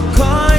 I'll call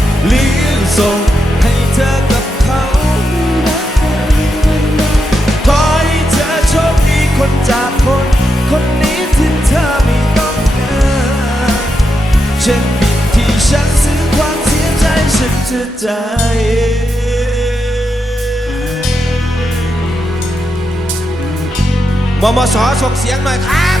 บมสส่งเสียงหน่อยครับ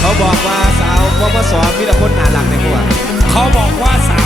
เขาบอกว่าสาวบมสมีแต่คนหนาหลังในหัวเขาบอกว่าสา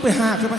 งไปหากใช่ไหม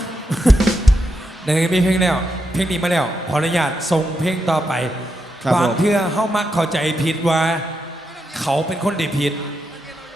ในมีเพลงแล้ว เพลงนี้มาแล้วขออนุญาตส่งเพลงต่อไปบบางเทื่อเฮามักเข้าใจผิดว่า เขาเป็นคนดีผิด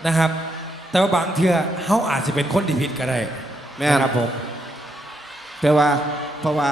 นะครับ แต่ว่าบางเทื่อเฮาอาจจะเป็นคนดีผิดก็ได้แม่นะครับผมแปลว่าเพราะว่า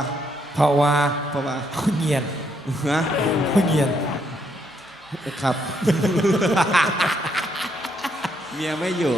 เพราะว่าเพราะว่าเขาเงียนฮะเขาเงียน ครับ เมียไม่อยู่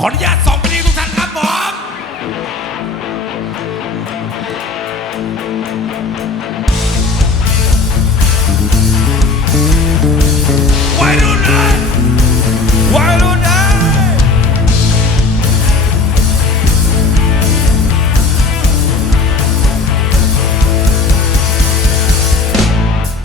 ขออนุญาตส่งไปที่ทุกท่านครับผม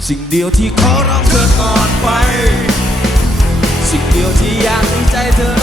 สิ่งเดียวที่ขอร้องเธอก่อนไป สิ่งเดียวที่อยากให้ใจเธอ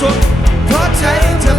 ทนเพราะใจเธอ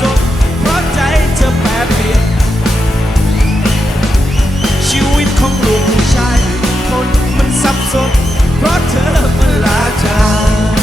สับสนเพราะใจเธอแปรเปลี่ยน ชีวิตของลูกผู้ชายหนึ่งคนมันสับสนเพราะเธอมันลาจาก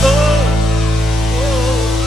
โอ้โอ้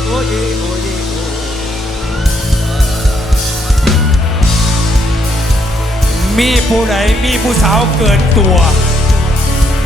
โอ้เยโอ้เยโอ้มีผู้ใดมีผู้สาวเกินตัว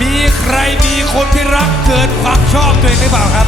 มีใครมีคนที่รักเกินความชอบตัวเองหรือเปล่าครับ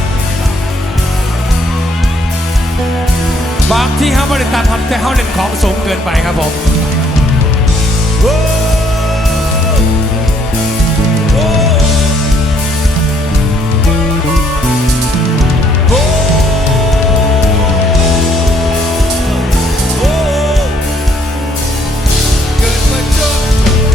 บางที่เขาบริตาทำแต่เขาเล่นของสูงเกินไปครับผม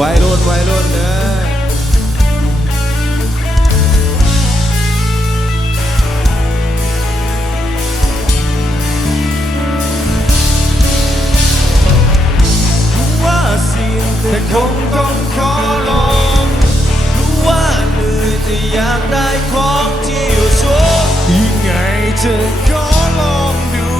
วัยรุ่นวัยรุ่นเด้อ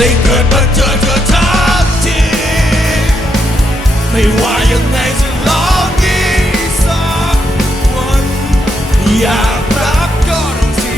ได้เกิดมาเจอเธอทักทีไม่ว่ายังไงจะลองอีกสักวันอยากรักก็ต้องที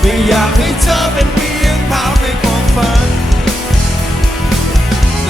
ไม่อยากให้เธอเป็นเพียงภาพในความฝัน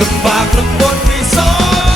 ลำบากลำบนไม่ส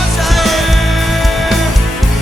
นใจ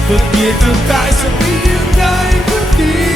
เพื่อเกียรติกายจะเป็นยังไงก็ดี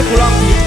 ยกูลองผิด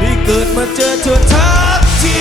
พี่เกิดมาเจอเธอทักที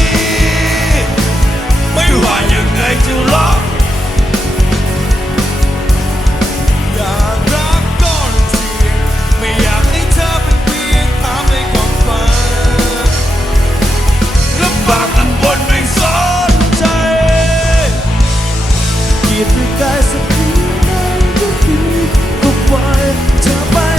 ไม่ว่ายังไงจะร้อง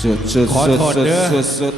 สุดสุดขอสุดโทษสุดเด้อ สุดสุด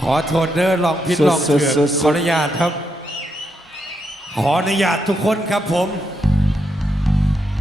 ขอโทษเด้อลองพิดสุดลองเถื่สุอดนสุด ขออนุญาตครับ ขออนุญาตทุกคนครับผม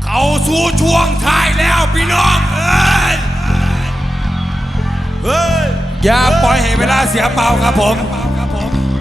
เข้าสู่ช่วงท้ายแล้วพี่น้องเอ้ยเฮ้ยอย่าปล่อยให้เวลาเสียเปล่าครับผม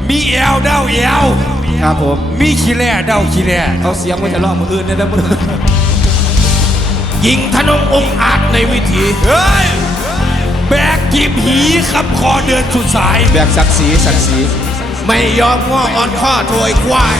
มีเอวเด้าเอวครับผม มีขี้แร่เด้าขี้แร่เอาเสียงไว้จะลอกมืออื่นได้แล้วมึง ยิงธนงองค์อาจในวิธีเฮ้ยแบกกีบหีคำคอเดือนสุดสาย แบกศักดิ์ศรีศักดิ์ศรีไม่ยอมง้ออ่อนข้อโถยควาย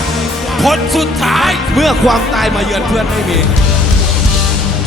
ผลสุดท้ายเมื่อความตายมาเยือนเพื่อนไม่มี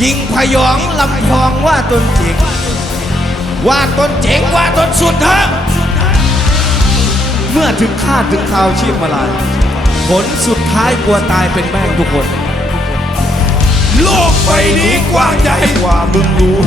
ยิงพยองลำพองว่าตนเจ๋งว่าตนเจ๋งว่าตนสุดเถอะเมื่อถึงคาดถึงข่าวชีพมาลายผลสุดท้ายกลัวตายเป็นแม่งทุกคนโลกใบ นี้กว้างใหญ่กว่ามึงรู้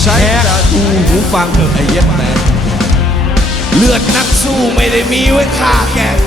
ใช้จะดูหูฟังเถอะไอ้เย็บแมนเลือดนักสู้ไม่ได้มีไว้ฆ่าแกง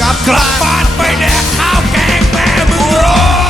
กลับกลับบ้านไปแดกข้าวแกงแม่มึงรอ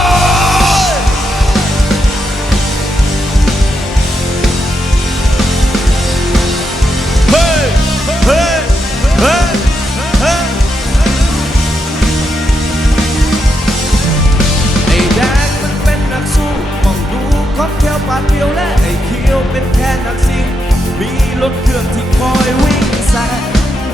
เรื่องที่คอยวิ่งแซง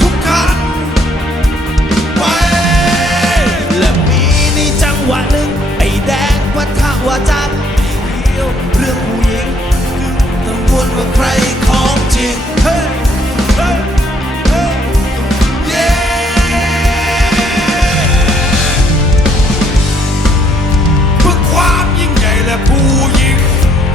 ทุกคันไปและมีในจังหวะหนึ่งไอ้แดงวัฒวาจักไอ้เขียวเรื่องผู้หญิงคือกังวลว่าใครของจริงเฮ้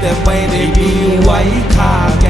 แต่ไม่ได้มีไว้ฆ่าแก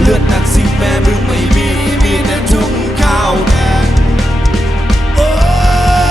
เลือดนักสิแม่มึงไม่มี มีแต่ทุ่งข้าวแดงโอ้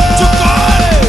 ยทุกคน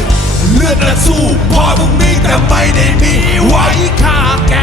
เลือดนักสู้พ่อมึงมีแต่ไม่ได้มีไว้ฆ่าแก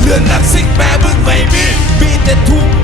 เลือดนักสิแม่มึงไม่มี มีแต่ทุ่ง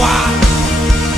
กว่า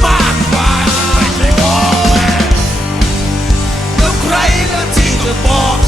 มากกว่าไม่ใช่พ่อแม่แล้วใครแล้วที่จะบอก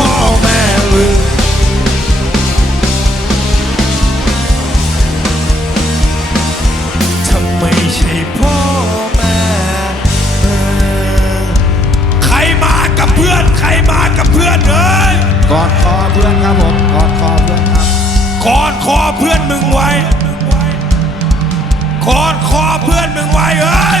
คอดคอเพื่อนมึงไว้เอ้ย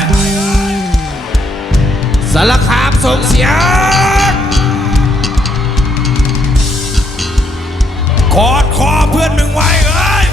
สารคามส่งเสียงกอดคอเพื่อนมึงไว้เอ้ย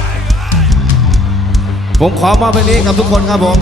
ผมขอมาบเพลงนี้กับทุกคนครับผม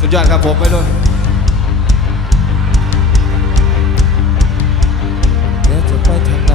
สุดยอดครับผมไปด้วย ไปทางไหน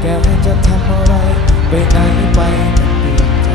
แกจะทำอะไร ไปไหนไปมันเปลี่ยนใจ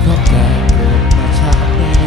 เพราะแกเกิดมาชาตินี้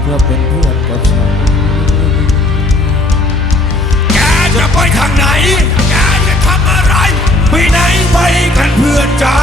เพื่อเป็นเพื่อนกับฉัน แกจะไปทางไหน แกจะทำอะไร ไปไหนไปกันเพื่อนจ้า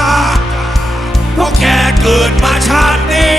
เพราะแกเกิดมาชาตินี้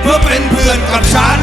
เพื่อเป็นเพื่อนกับฉัน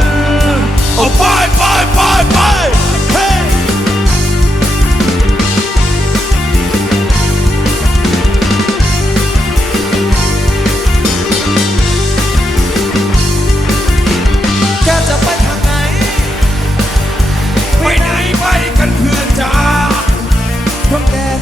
โอ้ไปไปไปไป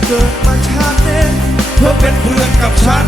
เกิดมาชาตินี้เธอเป็นเพื่อนกับฉัน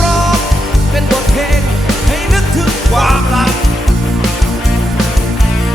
ร้องเป็นบทเพลงให้นึกถึงความหลัง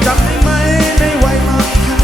จำได้ไหมในวัยมาคัน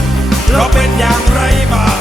เราเป็นอย่างไรบ้าง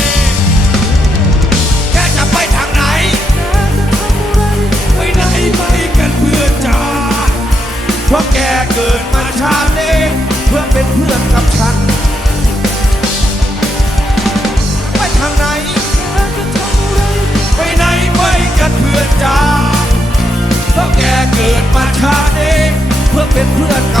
เป็นเพื่อนกับ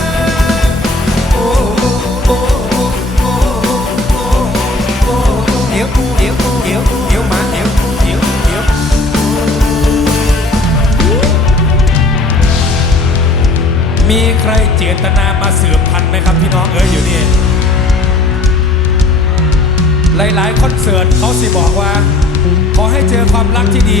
ความรักที่ดี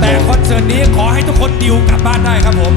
แต่คอนเสิร์ตนี้ขอให้ทุกคนดิวกลับบ้านได้ครับผม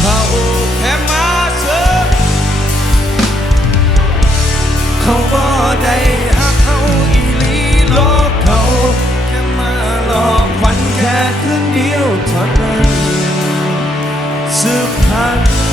เขาแค่มาเสิเขาบ่ได้หักเขาอีลีหลกเขาแค่มาลอกวันแค่คืนเดียวเท่านั้นสืบพันธ์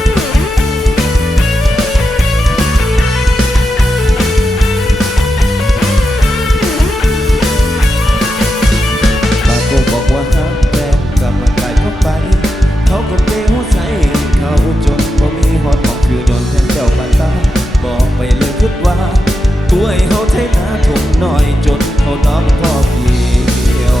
ตัวให้เขาไทนาถุงน้อยจนเขาน้องพ่อเกี่ยว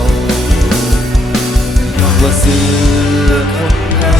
น้องว่าซื้อคนงา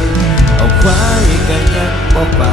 นเอาควายกันยังบ่ปา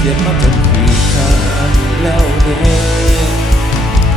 เจ็บมาจนขี้ขานแล้วเด้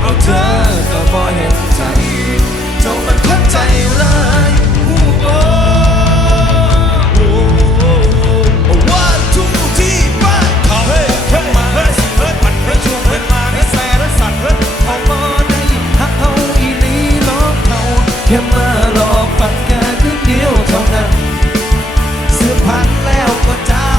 เอาเธอก็บ่เห็นใจจงมันพัดใจเลย